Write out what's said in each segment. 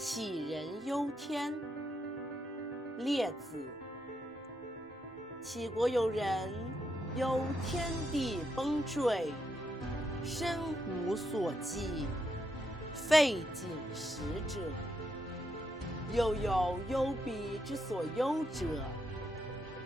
杞人忧天。列子。杞国有人忧天地崩坠，身无所寄，废寝食者。又有忧彼之所忧者，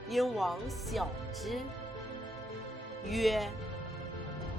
因往晓之。曰：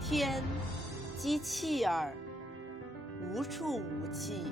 天积气耳，无处无气。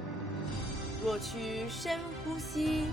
若取深呼吸，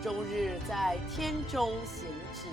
终日在天中行止，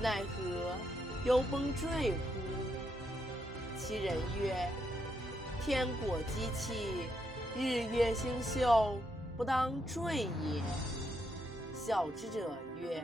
奈何忧崩坠乎？其人曰：天果积气，日月星宿不当坠也。小之者曰：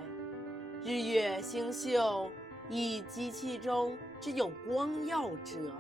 日月星宿。以机器中之有光耀者，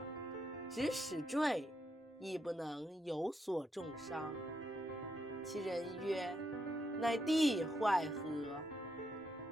只使坠，亦不能有所重伤。其人曰：“乃地坏何？”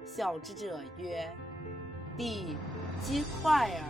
小之者曰：“地积块耳，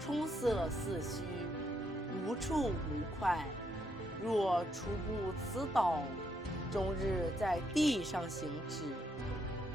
充塞四虚，无处无块。若除不此岛，终日在地上行止，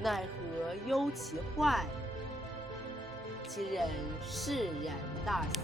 奈何忧其坏？”其人释然大喜，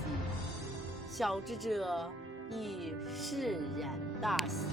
小之者亦释然大喜。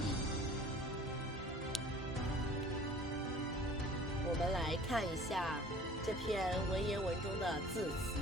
我们来看一下这篇文言文中的字词，“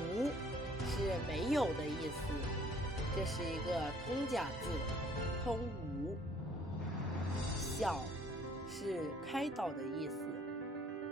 无”是没有的意思，这是一个通假字，通无。小是开导的意思，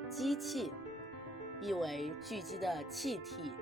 机器。意为聚集的气体。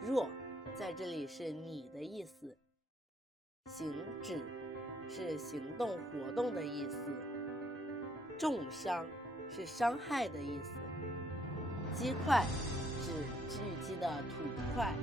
若在这里是你的意思。行止是行动活动的意思。重伤是伤害的意思。积块指聚集的土块。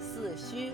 四虚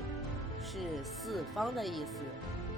是四方的意思，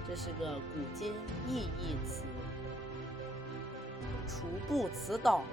这是个古今意义词。除不辞岛。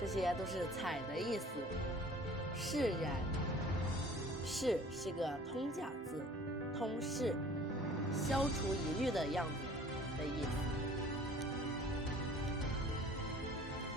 这些都是“采”的意思。释然，释是个通假字，通释，消除疑虑的样子的意思。